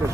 Я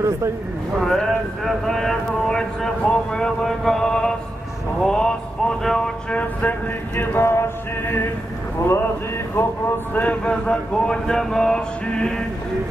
розстаю. Пресвятая Тройце, помилуй нас, Господи, очисти гріхи наші, владико, прости беззаконня наші,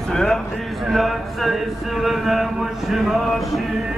святі зляться і сили немощі наші,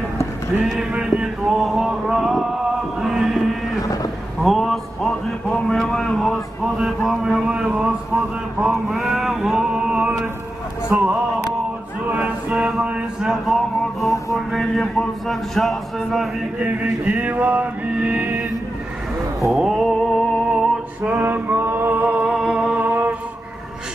імені Твого ради. Господи, помилуй, Господи, помилуй, Господи, помилуй. Слава Отцю і Сину і Святому Духу, нині повсякчас і на віки віків. Амінь. Отче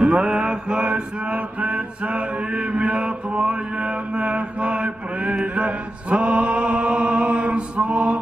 нехай святиться ім'я Твоє, нехай прийде царство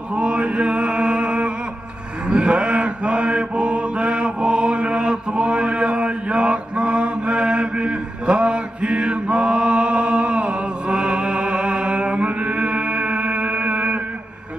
Твоє. Нехай буде воля Твоя, як на небі, так і на землі.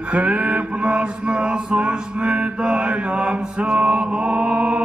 Хліб наш насущний дай нам сьогодні.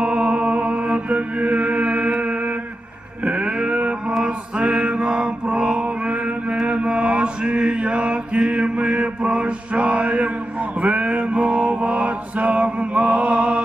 Наші, які ми прощаємо винуватцям нашим.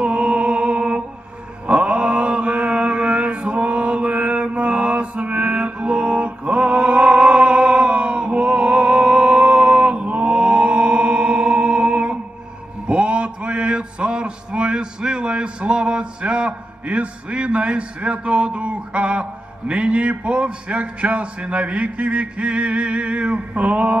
І Сина, і Святого Духа, нині повсякчас, і на віки віків. Амінь.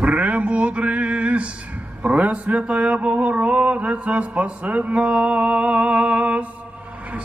Премудрість, Пресвятая Богородиця, спаси нас.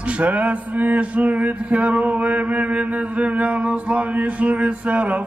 Чеснішу від херовимів і незрівняно славнішу від серафимів,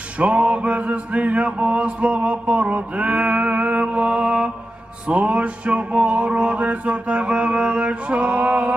що без існення Богослова породила, сущу Богородицю тебе величаємо.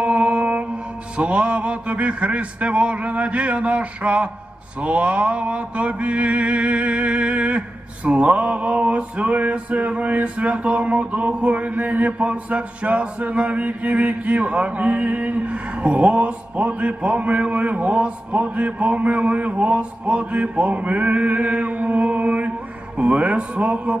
слава тобі, Христе Боже, надія наша, слава тобі. Слава Отцю і Сину і Святому Духу, і нині повсякчас і на віки віків. Амінь. Господи, помилуй, Господи, помилуй, Господи, помилуй. Високо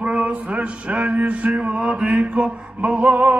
преосвященніший владико, благослови.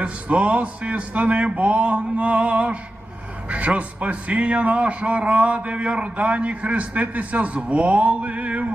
Христос, істинний Бог наш, що спасіння нашого ради в Йордані хреститися зволив,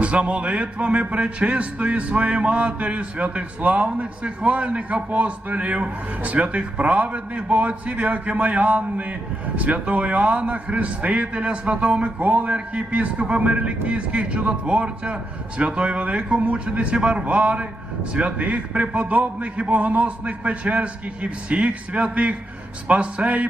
за молитвами пречистої своєї матері, святих славних всехвальних апостолів, святих праведних богатців Якима Янни, святого Іоанна Хрестителя, святого Миколи, архієпіскопа Мирлікійських чудотворця, святої великомучениці Варвари, святих преподобних і богоносних Печерських і всіх святих, спасе і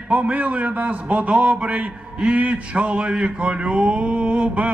помилує нас, бо добрий і чоловіколюбець.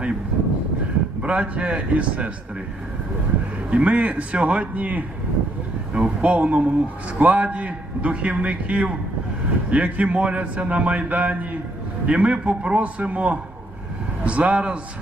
Амінь. Браття і сестри, і ми сьогодні в повному складі духівників, які моляться на Майдані, і ми попросимо зараз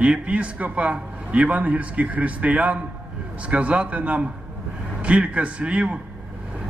єпіскопа євангельських християн сказати нам кілька слів,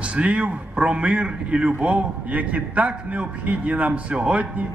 слів про мир і любов, які так необхідні нам сьогодні.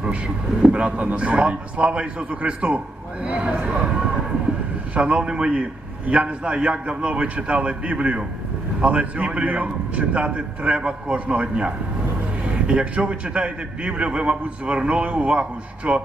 Прошу, брата Анатолій. Слава, слава Ісусу Христу! Шановні мої, я не знаю, як давно ви читали Біблію, але Біблію читати треба кожного дня. Якщо ви читаєте Біблію, ви, мабуть, звернули увагу, що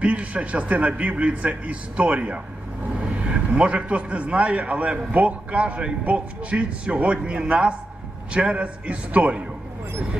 більша частина Біблії це історія. Може хтось не знає, але Бог каже і Бог вчить сьогодні нас через історію.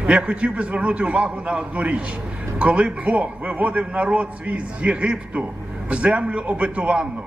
Я хотів би звернути увагу на одну річ. Коли Бог виводив народ свій з Єгипту в землю обетованну,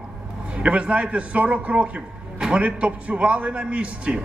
І ви знаєте, 40 років вони топцювали на місці.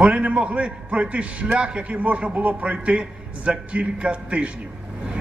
Вони не могли пройти шлях, який можна було пройти за кілька тижнів.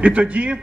І тоді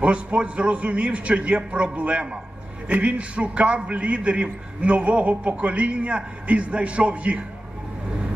Господь зрозумів, що є проблема. І він шукав лідерів нового покоління і знайшов їх.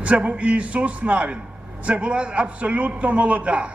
Це був Ісус Навін. Це була абсолютно молода,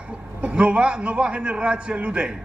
нова, нова генерація людей.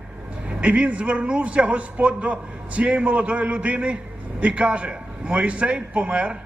І він звернувся Господь до цієї молодої людини і каже: Моїсей помер,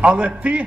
але ти,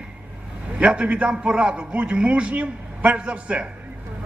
я тобі дам пораду, будь мужнім, перш за все.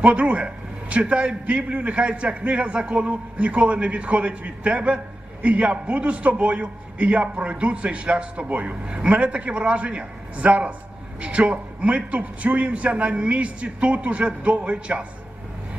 По-друге, читай Біблію, нехай ця книга закону ніколи не відходить від тебе, і я буду з тобою, і я пройду цей шлях з тобою. У мене таке враження зараз, що ми тупцюємося на місці тут уже довгий час.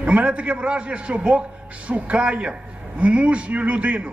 В мене таке враження, що Бог шукає мужню людину,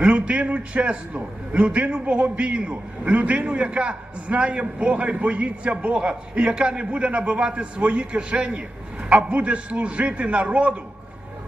людину чесну, людину богобійну, людину, яка знає Бога і боїться Бога, і яка не буде набивати свої кишені, а буде служити народу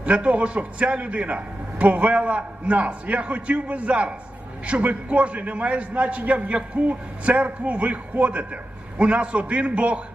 для того, щоб ця людина повела нас. Я хотів би зараз, щоб кожен не має значення, в яку церкву ви ходите. У нас один Бог,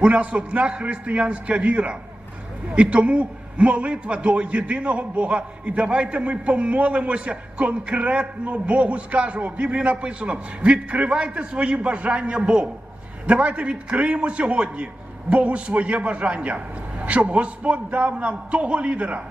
у нас одна християнська віра. І тому молитва до єдиного Бога. І давайте ми помолимося конкретно Богу. Скажемо. В Біблії написано: відкривайте свої бажання Богу. Давайте відкриємо сьогодні Богу своє бажання, щоб Господь дав нам того лідера,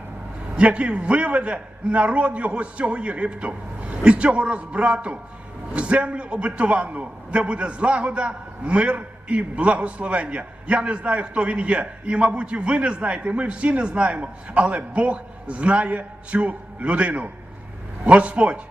який виведе народ його з цього Єгипту, із цього розбрату в землю обетовану, де буде злагода, мир і благословення. Я не знаю, хто він є, і, мабуть, і ви не знаєте, ми всі не знаємо, але Бог знає цю людину. Господь,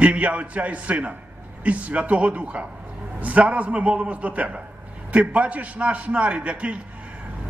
ім'я Отця і Сина і Святого Духа. Зараз ми молимось до Тебе. Ти бачиш наш нарід, який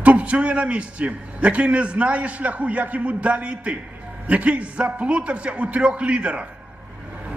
тупцює на місці, який не знає шляху, як йому далі йти, який заплутався у трьох лідерах.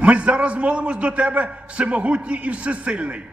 Ми зараз молимось до Тебе, всемогутній і всесильний,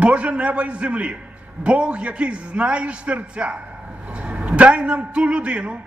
Боже неба і землі, Бог, який знаєш серця. Дай нам ту людину,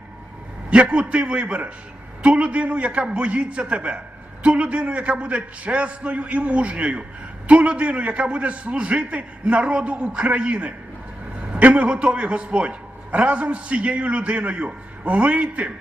яку ти вибереш, ту людину, яка боїться тебе, ту людину, яка буде чесною і мужньою, ту людину, яка буде служити народу України. І ми готові, Господь, разом з цією людиною вийти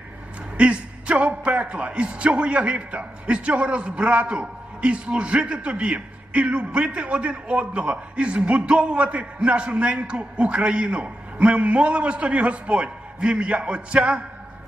із цього пекла, із цього Єгипта, із цього розбрату, і служити тобі, і любити один одного, і збудовувати нашу неньку Україну. Ми молимось тобі, Господь, в ім'я Отця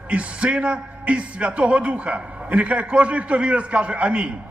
і Сина, і Святого Духа. І нехай кожен, хто вірить, скаже Амінь.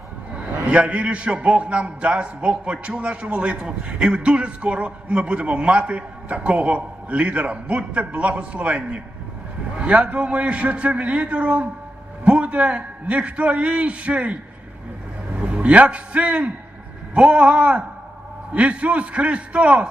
Я вірю, що Бог нам дасть, Бог почув нашу молитву, і дуже скоро ми будемо мати такого лідера. Будьте благословенні. Я думаю, що цим лідером буде ніхто інший, як син Бога Ісус Христос.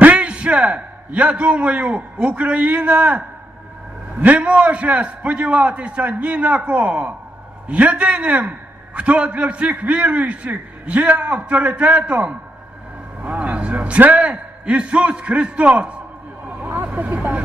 Більше, я думаю, Україна не може сподіватися ні на кого. Єдиним, хто для всіх віруючих є авторитетом, це Ісус Христос.